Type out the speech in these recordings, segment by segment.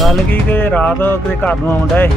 ਗੱਲ ਕੀ ਕਿ ਰਾਤ ਕਿਤੇ ਘਰ ਨੂੰ ਆਉਂਦਾ ਏ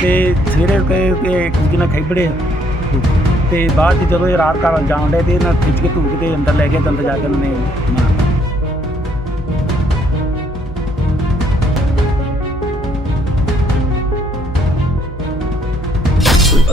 ਤੇ ਸਵੇਰੇ ਕਿ ਕਿ ਕੁਝ ਨਾ ਖੈਬੜੇ ਤੇ ਬਾਅਦ 'ਚ ਜਦੋਂ ਇਹ ਰਾਤ ਘਰ ਜਾਣ ਤੇ ਇਹਨਾਂ ਖਿੱਚ ਕੇ ਧੂਕ ਤੇ ਅੰਦਰ ਲੈ ਕੇ ਤੇ ਜਾ ਕੇ ਉਹਨੇ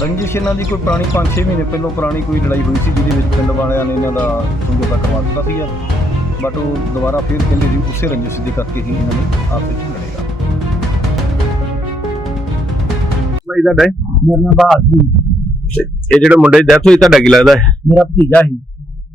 ਰੰਜਿਸ਼ ਇਹਨਾਂ ਦੀ ਕੋਈ ਪੁਰਾਣੀ 5-6 ਮਹੀਨੇ ਪਹਿਲਾਂ ਪੁਰਾਣੀ ਕੋਈ ਲੜਾਈ ਹੋਈ ਸੀ ਜਿਹਦੇ ਵਿੱਚ ਪਿੰਡ ਵਾਲਿਆਂ ਨੇ ਇਹਨਾਂ ਦਾ ਸਮਝੌਤਾ ਕਰਵਾ ਦਿੱਤਾ ਸੀਗਾ। ਬਟ ਉਹ ਦੁਬਾਰਾ ਫਿਰ ਕਹਿੰਦੇ ਜੀ ਉਸੇ ਰੰਜਿਸ਼ ਦੇ ਕਰਕੇ ਹੀ ਇਹਨਾਂ ਨੇ ਆਪਸ ਵਿੱਚ ਲੜੇਗਾ ਭਾਈ ਤੁਹਾਡਾ ਹੈ? ਮੇਰਾ ਨਾਮ ਬਹਾਦਰ ਜੀ। ਤੇ ਇਹ ਜਿਹੜੇ ਮੁੰਡੇ ਦੀ ਡੈਥ ਹੋਈ ਤੁਹਾਡਾ ਕੀ ਲੱਗਦਾ ਹੈ? ਮੇਰਾ ਭਤੀਜਾ ਸੀ।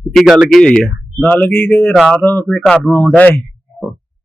ਕੀ ਗੱਲ ਕੀ ਹੋਈ ਹੈ? ਗੱਲ ਕੀ ਕਿ ਰਾਤ ਕਿਤੇ ਘਰ ਨੂੰ ਆਉਂਦਾ ਏ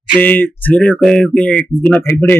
ਤੇ ਸਵੇਰੇ ਕਿ ਕਿ ਕੁਝ ਨਾ ਖੈਬੜੇ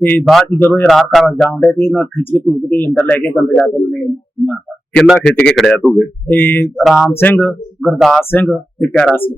ਤੇ ਬਾਅਦ 'ਚ ਜਦੋਂ ਇਹ ਰਾਤ ਘਰ ਜਾਣ ਡੇ ਤੇ ਇਹਨਾਂ ਖਿੱਚ ਕੇ ਧੂਕ ਤੇ ਅੰਦਰ ਲੈ ਕੇ ਤੇ ਅੰਦਰ ਜਾ ਕੇ ਉਹਨੇ ਕਿੰਨਾ ਖਿੱਚ ਕੇ ਖੜਿਆ ਤੂਗੇ ਤੇ ਰਾਮ ਸਿੰਘ ਗੁਰਦਾਸ ਸਿੰਘ ਤੇ ਪਿਆਰਾ ਸਿੰਘ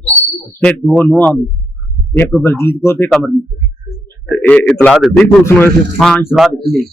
ਤੇ ਦੋ ਨੂੰਹਾਂ ਨੂੰ ਇੱਕ ਬਲਜੀਤ ਕੋ ਤੇ ਕਮਰਜੀਤ ਤੇ ਇਹ ਇਤਲਾਹ ਦਿੱਤੀ ਪੁਲਿਸ ਨੂੰ ਇਸ ਹਾਂ ਸਲਾਹ ਦਿੱਤੀ ਹੈ।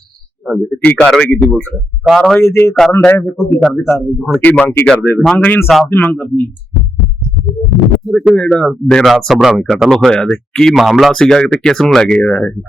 ਹਾਂਜੀ ਤੇ ਕੀ ਕਾਰਵਾਈ ਕੀਤੀ ਪੁਲਿਸ ਨੇ? ਕਾਰਵਾਈ ਜੇ ਕਰਨ ਡਏ ਵੇਖੋ ਕੀ ਕਰਦੇ ਕਾਰਵਾਈ। ਹੁਣ ਕੀ ਮੰਗ ਕੀ ਕਰਦੇ ਮੰਗ ਇਨਸਾਫ ਦੀ ਮੰਗ ਕਰਨੀ ਹੈ। ਸਰ ਇੱਕ ਜਿਹੜਾ ਦੇਰ ਰਾਤ ਸਭਰਾਵੀ ਕਤਲ ਹੋਇਆ ਤੇ ਕੀ ਮਾਮਲਾ ਸੀਗਾ ਤੇ ਕਿਸ ਨੂੰ ਲੈ ਕੇ ਆਇਆ ਇਹ?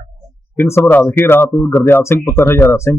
ਪਿੰਡ ਸਭਰਾ ਵਿਖੇ ਰਾਤ ਗੁਰਦਿਆਲ ਸਿੰਘ ਪੁੱਤਰ ਹਜ਼ਾਰਾ ਸਿੰਘ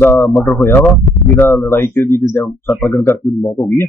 ਦਾ ਮਰਡਰ ਹੋਇਆ ਵਾ ਜਿਹੜਾ ਲੜਾਈ ਚ ਉਹਦੀ ਦੇ ਸੱਟ ਲੱਗਣ ਕਰਕੇ ਉਹਦੀ ਮੌਤ ਹੋ ਗਈ ਹੈ।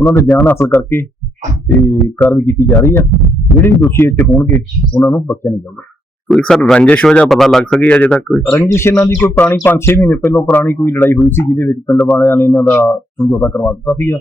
ਉਹਨਾਂ ਦੇ ਬਿਆਨ ਹਾਸਲ ਕਰਕੇ ਤੇ ਕਾਰਵਾਈ ਕੀਤੀ ਜਾ ਰਹੀ ਹੈ ਜਿਹੜੇ ਵੀ ਦੋਸ਼ੀ 'ਚ ਹੋਣਗੇ ਉਹਨਾਂ ਨੂੰ ਬਖਸ਼ਿਆ ਨਹੀਂ ਜਾਊਗਾ। ਕੋਈ ਸਰ ਰੰਜਿਸ਼ ਵਜ੍ਹਾ ਪਤਾ ਲੱਗ ਸਕੀ ਅਜੇ ਤੱਕ ਕੋਈ? ਰੰਜਿਸ਼ ਇਹਨਾਂ ਦੀ ਕੋਈ ਪੁਰਾਣੀ 5-6 ਮਹੀਨੇ ਪਹਿਲਾਂ ਪੁਰਾਣੀ ਕੋਈ ਲੜਾਈ ਹੋਈ ਸੀ ਜਿਹਦੇ ਵਿੱਚ ਪਿੰਡ ਵਾਲਿਆਂ ਨੇ ਇਹਨਾਂ ਦਾ ਸਮਝੌਤਾ ਕਰਵਾ ਦਿੱਤਾ ਸੀਗਾ।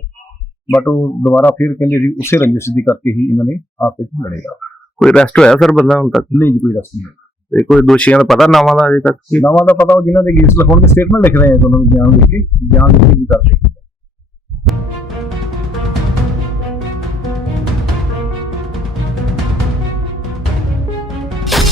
ਬਟ ਉਹ ਦੁਬਾਰਾ ਫਿਰ ਕਹਿੰਦੇ ਜੀ ਉਸੇ ਰੰਜਿਸ਼ ਦੀ ਕਰਕੇ ਹੀ ਇਹਨਾਂ ਨੇ ਆਪਸ ਵਿੱਚ ਲੜੇਗਾ ਕੋਈ ਅਰੈਸਟ ਹੋਇਆ ਸਰ ਬੰਦਾ ਹੁਣ ਤੱਕ? ਨਹੀਂ ਜੀ ਕੋਈ ਰਸਮ ਨਹੀਂ ਤੇ ਕੋਈ ਦੋਸ਼ੀਆਂ ਦਾ ਪਤਾ ਨਾਵਾਂ ਦਾ ਅਜੇ ਤੱਕ? ਨਾਵਾਂ ਦਾ ਪਤਾ ਉਹ ਜਿਨ੍ਹਾਂ ਦੇ ਕੇਸ ਲਿਖਾਉਣਗੇ ਸਟੇਟਮੈਂਟ ਲਿਖ ਰਹੇ ਆ ਤੁਹਾਨੂੰ ਬਿਆਨ ਲਿਖ ਕੇ। ਬਿਆਨ ਲਿਖ ਕੇ ਵੀ ਕਰਦੇ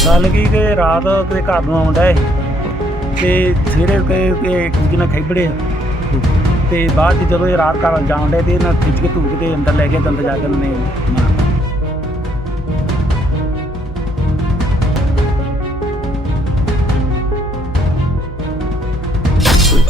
ਗੱਲ ਕੀ ਕਿ ਰਾਤ ਕਿਤੇ ਘਰ ਨੂੰ ਆਉਂਦਾ ਏ ਤੇ ਸਵੇਰੇ ਕਿ ਕਿ ਕੁਝ ਨਾ ਖੈਬੜੇ ਤੇ ਬਾਅਦ 'ਚ ਜਦੋਂ ਇਹ ਰਾਤ ਘਰ ਜਾਣ ਤੇ ਇਹਨਾਂ ਖਿੱਚ ਕੇ ਧੂਕ ਤੇ ਅੰਦਰ ਲੈ ਕੇ ਤੇ ਜਾ ਕੇ ਉਹਨੇ ਮਾਰਤਾ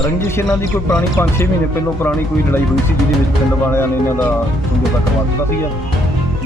ਰੰਜਿਸ਼ ਇਹਨਾਂ ਦੀ ਕੋਈ ਪੁਰਾਣੀ 5-6 ਮਹੀਨੇ ਪਹਿਲਾਂ ਪੁਰਾਣੀ ਕੋਈ ਲੜਾਈ ਹੋਈ ਸੀ ਜਿਹਦੇ ਵਿੱਚ ਪਿੰਡ ਵਾਲਿਆਂ ਨੇ ਇਹਨਾਂ ਦਾ ਸਮਝੌਤਾ ਕਰਵਾ ਦਿੱਤਾ ਸੀਗਾ?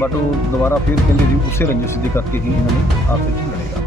ਬਟ ਉਹ ਦੁਬਾਰਾ ਫਿਰ ਕਹਿੰਦੇ ਜੀ ਉਸੇ ਰੰਜਿਸ਼ ਦੇ ਕਰਕੇ ਹੀ ਇਹਨਾਂ ਨੇ ਆਪਸ ਵਿੱਚ ਲੜੇਗਾ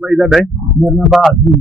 ਭਾਈ ਤੁਹਾਡਾ ਹੈ? ਮੇਰਾ ਨਾਮ ਬਹਾਦਰ ਜੀ।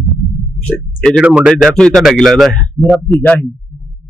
ਇਹ ਜਿਹੜੇ ਮੁੰਡੇ ਦੀ ਡੈਥ ਹੋਈ ਤੁਹਾਡਾ ਕੀ ਲੱਗਦਾ ਹੈ? ਮੇਰਾ ਭਤੀਜਾ ਸੀ।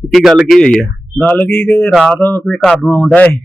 ਕੀ ਗੱਲ ਕੀ ਹੋਈ ਹੈ? ਗੱਲ ਕੀ ਕਿ ਰਾਤ ਕਿਤੇ ਘਰ ਨੂੰ ਆਉਂਦਾ ਏ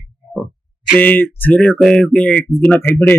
ਤੇ ਸਵੇਰੇ ਕਿ ਕਿ ਕੁਝ ਨਾ ਖੈਬੜੇ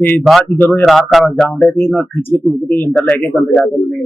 ਤੇ ਬਾਅਦ 'ਚ ਜਦੋਂ ਇਹ ਰਾਤ ਘਰ ਜਾਣ ਡੇ ਤੇ ਇਹਨਾਂ ਖਿੱਚ ਕੇ ਧੂਕ ਤੇ ਅੰਦਰ ਲੈ ਕੇ ਅੰਦਰ ਜਾ ਕੇ ਉਹਨੇ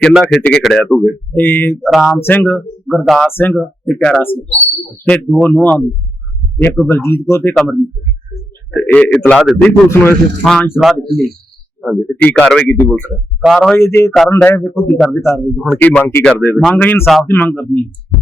ਕਿੰਨਾ ਖਿੱਚ ਕੇ ਖੜਿਆ ਤੂਗੇ ਤੇ ਰਾਮ ਸਿੰਘ ਗੁਰਦਾਸ ਸਿੰਘ ਤੇ ਪਿਆਰਾ ਸਿੰਘ। ਤੇ ਦੋ ਨੂੰਹਾਂ ਨੂੰ ਇੱਕ ਬਲਜੀਤ ਕੋ ਤੇ ਕਮਰਜੀਤ ਤੇ ਇਹ ਇਤਲਾਹ ਦਿੱਤੀ ਪੁਲਿਸ ਨੂੰ ਇਸ? ਹਾਂ ਸਲਾਹ ਦਿੱਤੀ ਹੈ। ਹਾਂਜੀ ਤੇ ਕੀ ਕਾਰਵਾਈ ਕੀਤੀ ਪੁਲਿਸ ਨੇ? ਕਾਰਵਾਈ ਜੇ ਕਰਨ ਡਏ ਵੇਖੋ ਕੀ ਕਰਦੇ ਕਾਰਵਾਈ। ਹੁਣ ਕੀ ਮੰਗ ਕੀ ਕਰਦੇ ਤੁਸੀਂ ਮੰਗ ਇਨਸਾਫ ਦੀ ਮੰਗ ਕਰਨੀ ਹੈ।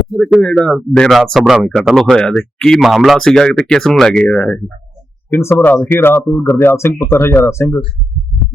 ਸਰ ਇੱਕ ਜਿਹੜਾ ਦੇਰ ਰਾਤ ਸਭਰਾਵੀ ਕਤਲ ਹੋਇਆ ਤੇ ਕੀ ਮਾਮਲਾ ਸੀਗਾ ਤੇ ਕਿਸ ਨੂੰ ਲੈ ਕੇ ਆਇਆ ਇਹ? ਪਿੰਡ ਸਭਰਾ ਵਿਖੇ ਰਾਤ ਗੁਰਦਿਆਲ ਸਿੰਘ ਪੁੱਤਰ ਹਜ਼ਾਰਾ ਸਿੰਘ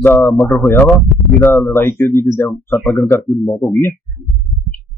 ਦਾ ਮਰਡਰ ਹੋਇਆ ਵਾ ਜਿਹੜਾ ਲੜਾਈ ਚ ਉਹਦੀ ਦੇ ਸੱਟ ਲੱਗਣ ਕਰਕੇ ਉਹਦੀ ਮੌਤ ਹੋ ਗਈ ਹੈ।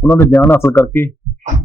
ਉਹਨਾਂ ਦੇ ਬਿਆਨ ਹਾਸਲ ਕਰਕੇ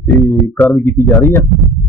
ਤੇ ਕਾਰਵਾਈ ਕੀਤੀ ਜਾ ਰਹੀ ਹੈ।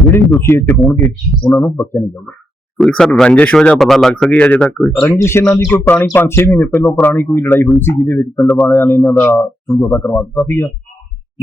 ਜਿਹੜੇ ਵੀ ਦੋਸ਼ੀ 'ਚ ਹੋਣਗੇ ਉਹਨਾਂ ਨੂੰ ਬਖਸ਼ਿਆ ਨਹੀਂ ਜਾਊਗਾ। ਕੋਈ ਸਰ ਰੰਜਿਸ਼ ਵਜ੍ਹਾ ਪਤਾ ਲੱਗ ਸਕੀ ਅਜੇ ਤੱਕ ਕੋਈ? ਰੰਜਿਸ਼ ਇਹਨਾਂ ਦੀ ਕੋਈ ਪੁਰਾਣੀ 5-6 ਮਹੀਨੇ ਪਹਿਲਾਂ ਪੁਰਾਣੀ ਕੋਈ ਲੜਾਈ ਹੋਈ ਸੀ ਜਿਹਦੇ ਵਿੱਚ ਪਿੰਡ ਵਾਲਿਆਂ ਨੇ ਇਹਨਾਂ ਦਾ ਸਮਝੌਤਾ ਕਰਵਾ ਦਿੱਤਾ ਸੀਗਾ।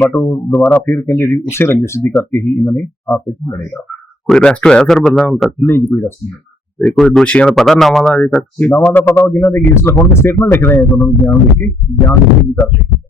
ਬਟ ਉਹ ਦੁਬਾਰਾ ਫਿਰ ਕਹਿੰਦੇ ਜੀ ਉਸੇ ਰੰਜਿਸ਼ ਦੀ ਕਰਕੇ ਹੀ ਇਹਨਾਂ ਨੇ ਆਪਸ ਵਿੱਚ ਲੜੇਗਾ ਕੋਈ ਅਰੈਸਟ ਹੋਇਆ ਸਰ ਬੰਦਾ ਹੁਣ ਤੱਕ? ਨਹੀਂ ਜੀ ਕੋਈ ਰਸਮ ਨਹੀਂ ਤੇ ਕੋਈ ਦੋਸ਼ੀਆਂ ਦਾ ਪਤਾ, ਨਾਵਾਂ ਦਾ ਅਜੇ ਤੱਕ? ਨਾਵਾਂ ਦਾ ਪਤਾ ਉਹ ਜਿਨ੍ਹਾਂ ਦੇ ਕੇਸ ਲਿਖਾਉਣਗੇ ਸਟੇਟਮੈਂਟ ਲਿਖ ਰਹੇ ਆ ਤੁਹਾਨੂੰ ਬਿਆਨ ਲਿਖ ਕੇ, ਬਿਆਨ ਲਿਖ ਕੇ ਕੀ ਕਰਦੇ